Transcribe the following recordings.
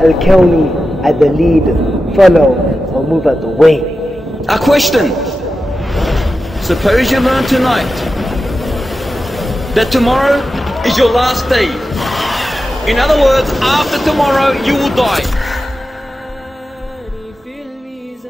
Al-Kawni at the lead, follow or move out the way. A question. Suppose you learn tonight that tomorrow is your last day. In other words, after tomorrow you will die.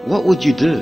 What would you do?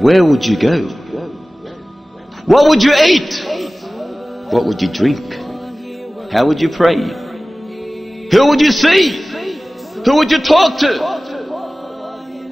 Where would you go? What would you eat? What would you drink? How would you pray? Who would you see? Who would you talk to?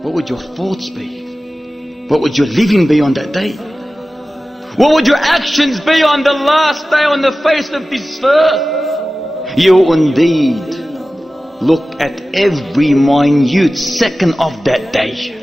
What would your thoughts be? What would your living be on that day? What would your actions be on the last day on the face of this earth? You indeed look at every minute second of that day.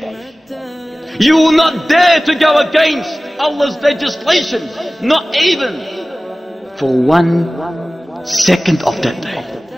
You will not dare to go against Allah's legislation, not even for one second of that day.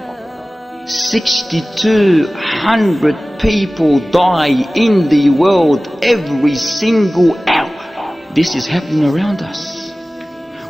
6,200 people die in the world every single hour. This is happening around us.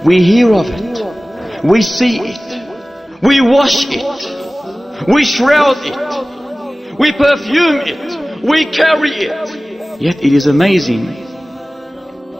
We hear of it. We see it. We wash it. We shroud it. We perfume it. We carry it. Yet it is amazing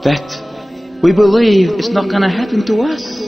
that we believe it's not going to happen to us.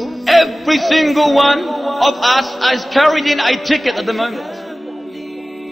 Every single one of us has carried in a ticket at the moment.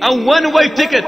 A one-way ticket.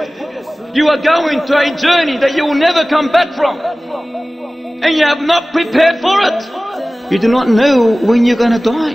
You are going to a journey that you will never come back from. And you have not prepared for it. You do not know when you're going to die.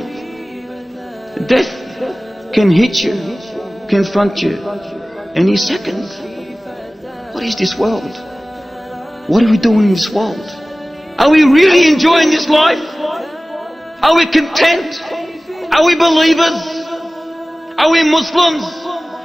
Death can hit you, confront you any second. What is this world? What are we doing in this world? Are we really enjoying this life? Are we content? Are we believers? Are we Muslims?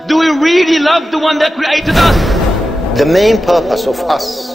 Do we really love the one that created us? The main purpose of us,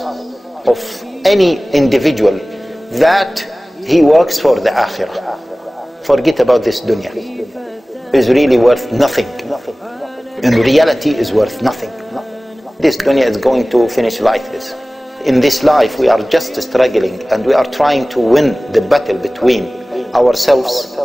of any individual, that he works for the akhirah. Forget about this dunya. Is really worth nothing. In reality is worth nothing. This dunya is going to finish like this in this life we are just struggling and we are trying to win the battle between ourselves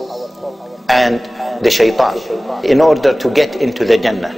and the shaitan in order to get into the Jannah.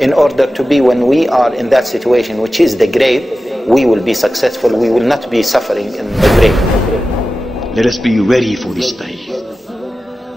In order to be when we are in that situation which is the grave, we will be successful, we will not be suffering in the grave. Let us be ready for this day.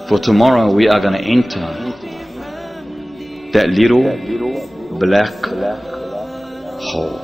For tomorrow we are going to enter that little black hole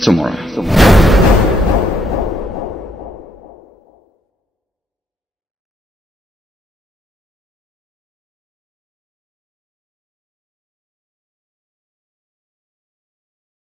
tomorrow.